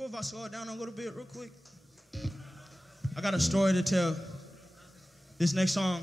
cool if I slow it down a little bit real quick? I got a story to tell. This next song,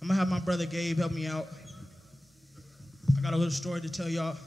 I'm gonna have my brother Gabe help me out. I got a little story to tell y'all.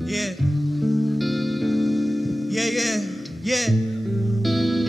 Yeah. Yeah, yeah, yeah.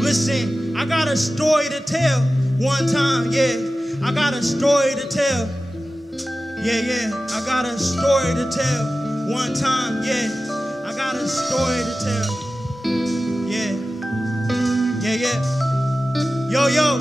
Listen, I got a story to tell one time, yeah. I got a story to tell. Yeah, yeah, I got a story to tell one time, yeah. I got a story to tell. Yeah, yeah, yeah. Yo, yo,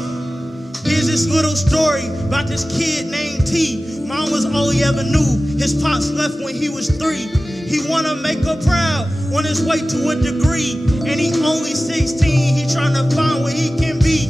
here's this little story about this kid named T. Mom was all he ever knew. His pops left when he was three. He wanna make her proud on his way to a degree. And he only 16, he trying to find where he can be.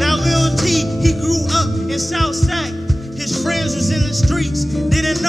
Now Lil T, he grew up in South Sac. His friends was in the streets, didn't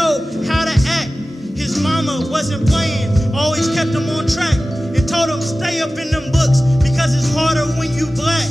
wasn't playing, always kept him on track. And told him stay up in them books because it's harder when you black.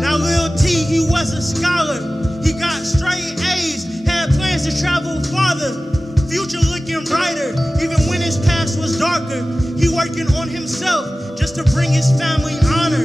Now Lil T, he was a scholar. He got straight A's, had plans to travel farther. Future looking brighter, even when his past was darker. He working on himself just to bring his family honor.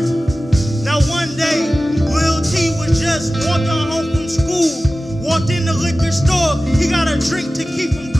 Now one day, Lil T was just walking home from school. Walked in the liquor store, he got a drink to keep him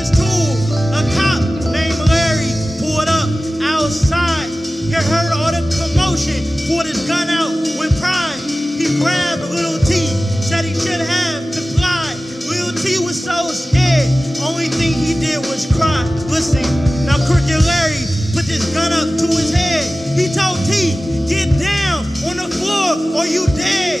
or you dead.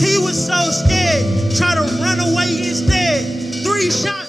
T was so scared, try to run away instead. Three shots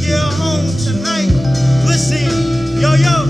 it home tonight. Listen, yo, yo.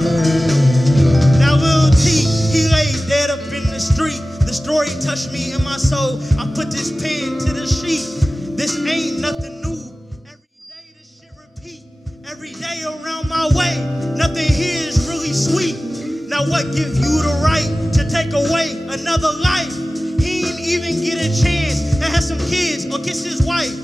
Now Lil T, he lay dead up in the street. The story touched me in my soul. I put this pen to the sheet. This ain't nothing new. Every day this shit repeat. Every day around my way. Nothing here is really sweet. Now what give you the right to take away another life? He ain't even get a chance to have some kids or kiss his wife.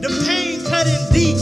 The pain cutting deep,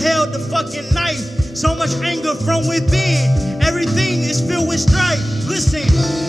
held the fucking knife. So much anger from within. Everything is filled with strife. Listen,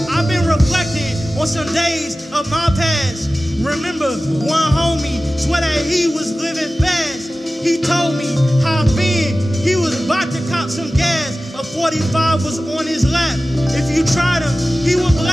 I've been reflecting on some days of my past. Remember, one homie swear that he was living fast. He told me how been he was about to cop some gas. A 45 was on his lap. If you tried him, he would blast.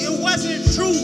It wasn't true.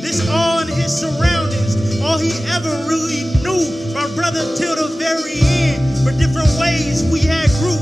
This all in his surroundings. All he ever really knew. My brother till the very end. For different ways we had grew.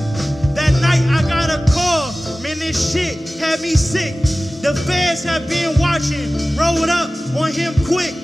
That night I got a call. Man, this shit had me sick. The feds have been watching. Rolled up on him quick.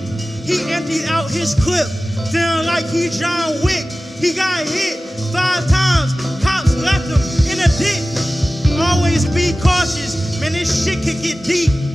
He emptied out his clip. Feeling like he John Wick. He got hit five times. Cops left him in a ditch. Always be cautious, man. This shit could get deep.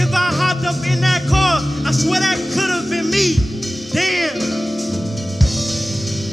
If I hopped up in that car, I swear that could have been me. Damn,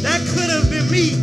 that could have been me.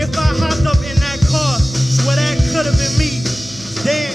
If I hopped up in that car, swear that could have been me. Damn.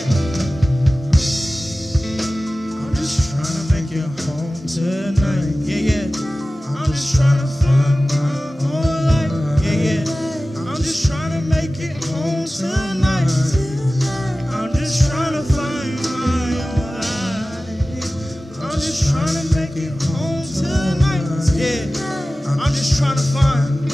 I'm just trying to make it home tonight. Yeah, yeah. I'm just trying to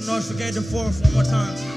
make some noise for Gabethefourth one more time.